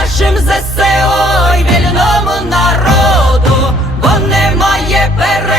нашим ЗСО і вільному народу, бо немає переводу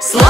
Слава